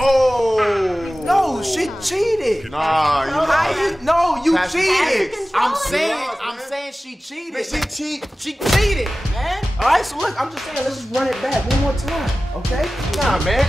Oh. No, she cheated. Nah, you know. you- No, you cheated. I'm saying, I'm saying she cheated. Man, she cheat. She cheated, man. All right, so look, I'm just saying, let's just run it back one more time, okay? Nah, man.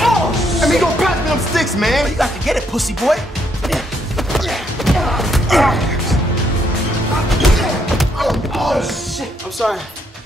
Oh, Let me go pass me them sticks, man. you got to get it, pussy boy. Oh shit! I'm sorry.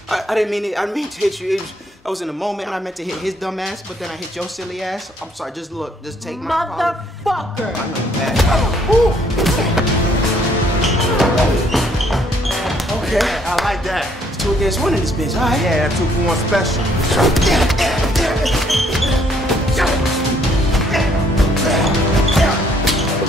I, I didn't mean it. I didn't mean to hit you. It I was in a moment and I meant to hit his dumb ass, but then I hit your silly ass. I'm sorry. Just look. Just take my apology. Motherfucker. I know you bad. Ooh. Okay. I like that. It's two against one in this bitch. All right. Yeah, that two for one special.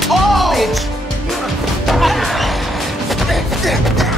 Oh! Bitch. Ah.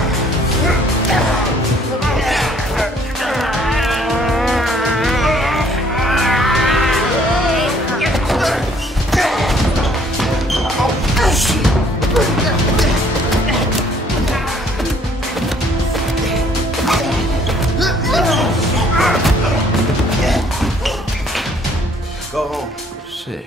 Shit.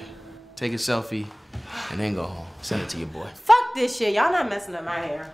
Take a selfie and then go home. Send it to your boy. Fuck this shit. Y'all not messing up my hair.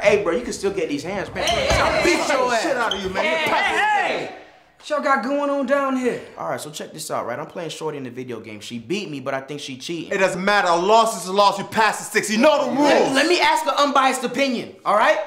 Hey, bro, you can still get these hands back. I'll beat your shit out of you, man. Hey! hey. What y'all got going on down here? All right, so check this out, right? I'm playing Shorty in the video game. She beat me, but I think she cheated. It doesn't matter. A loss is a loss. You pass the six. You know the rules. let me ask an unbiased opinion, all right?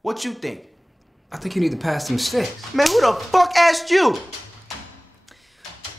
What you think? I think you need to pass some sticks. Man, who the fuck asked you?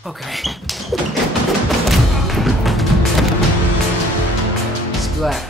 Okay. It's black.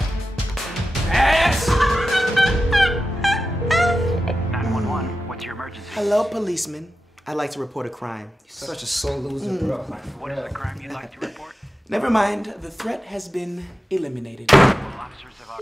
911, what's your emergency? Hello, policeman. I'd like to report a crime. Such a soul loser, bro. Mm. What is the crime you'd like to report? Never mind, the threat has been eliminated. Officers have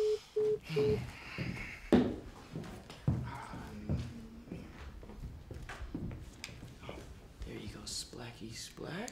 There you go, Splacky Splack.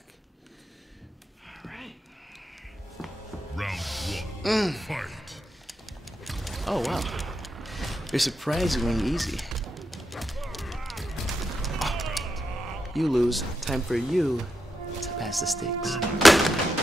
All right. Round Mm. Fight. Oh, wow. You're surprisingly easy. You lose. Time for you to pass the sticks.